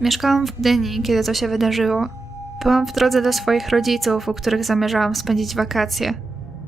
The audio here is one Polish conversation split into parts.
Mieszkałam w Gdyni, kiedy to się wydarzyło. Byłam w drodze do swoich rodziców, u których zamierzałam spędzić wakacje.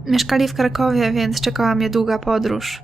Mieszkali w Krakowie, więc czekała mnie długa podróż.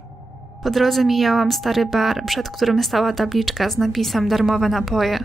Po drodze mijałam stary bar, przed którym stała tabliczka z napisem darmowe napoje.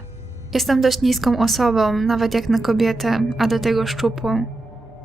Jestem dość niską osobą, nawet jak na kobietę, a do tego szczupłą.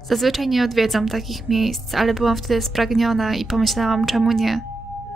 Zazwyczaj nie odwiedzam takich miejsc, ale byłam wtedy spragniona i pomyślałam, czemu nie.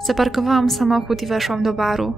Zaparkowałam samochód i weszłam do baru.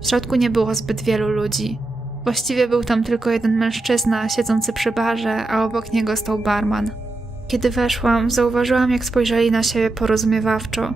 W środku nie było zbyt wielu ludzi. Właściwie był tam tylko jeden mężczyzna siedzący przy barze, a obok niego stał barman. Kiedy weszłam, zauważyłam, jak spojrzeli na siebie porozumiewawczo.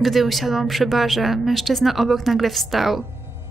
Gdy usiadłam przy barze, mężczyzna obok nagle wstał.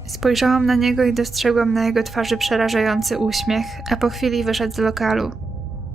Spojrzałam na niego i dostrzegłam na jego twarzy przerażający uśmiech, a po chwili wyszedł z lokalu.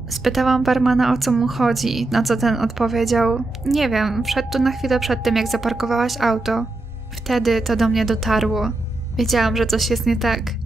Spytałam barmana o co mu chodzi, na co ten odpowiedział: Nie wiem, wszedł tu na chwilę przed tym, jak zaparkowałaś auto. Wtedy to do mnie dotarło. Wiedziałam, że coś jest nie tak.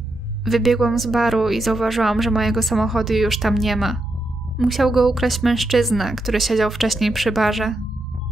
Wybiegłam z baru i zauważyłam, że mojego samochodu już tam nie ma. Musiał go ukraść mężczyzna, który siedział wcześniej przy barze.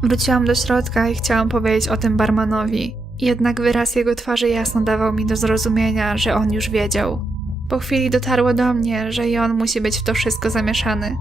Wróciłam do środka i chciałam powiedzieć o tym barmanowi, jednak wyraz jego twarzy jasno dawał mi do zrozumienia, że on już wiedział. Po chwili dotarło do mnie, że i on musi być w to wszystko zamieszany.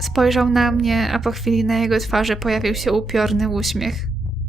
Spojrzał na mnie, a po chwili na jego twarzy pojawił się upiorny uśmiech.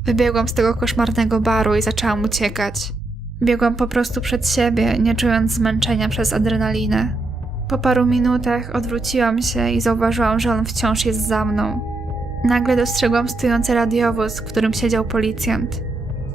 Wybiegłam z tego koszmarnego baru i zaczęłam uciekać. Biegłam po prostu przed siebie, nie czując zmęczenia przez adrenalinę. Po paru minutach odwróciłam się i zauważyłam, że on wciąż jest za mną. Nagle dostrzegłam stojący radiowóz, w którym siedział policjant.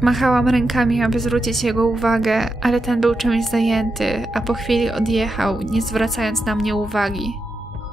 Machałam rękami, aby zwrócić jego uwagę, ale ten był czymś zajęty, a po chwili odjechał, nie zwracając na mnie uwagi.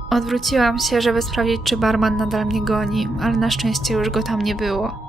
Odwróciłam się, żeby sprawdzić, czy barman nadal mnie goni, ale na szczęście już go tam nie było.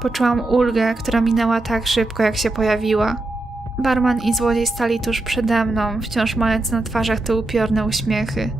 Poczułam ulgę, która minęła tak szybko, jak się pojawiła. Barman i złodziej stali tuż przede mną, wciąż mając na twarzach te upiorne uśmiechy.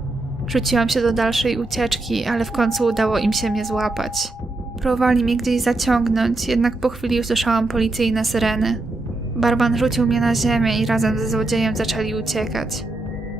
Rzuciłam się do dalszej ucieczki, ale w końcu udało im się mnie złapać. Próbowali mnie gdzieś zaciągnąć, jednak po chwili usłyszałam policyjne syreny. Barman rzucił mnie na ziemię i razem ze złodziejem zaczęli uciekać.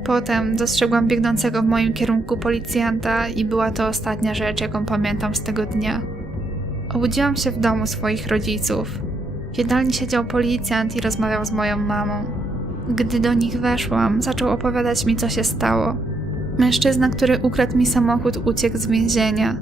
Potem dostrzegłam biegnącego w moim kierunku policjanta i była to ostatnia rzecz, jaką pamiętam z tego dnia. Obudziłam się w domu swoich rodziców. W jadalni siedział policjant i rozmawiał z moją mamą. Gdy do nich weszłam, zaczął opowiadać mi, co się stało. Mężczyzna, który ukradł mi samochód, uciekł z więzienia.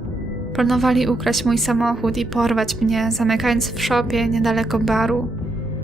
Planowali ukraść mój samochód i porwać mnie, zamykając w szopie niedaleko baru.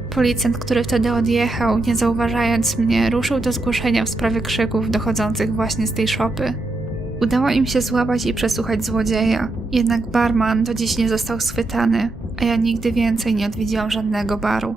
Policjant, który wtedy odjechał, nie zauważając mnie, ruszył do zgłoszenia w sprawie krzyków dochodzących właśnie z tej szopy. Udało im się złapać i przesłuchać złodzieja, jednak barman do dziś nie został schwytany, a ja nigdy więcej nie odwiedziłam żadnego baru.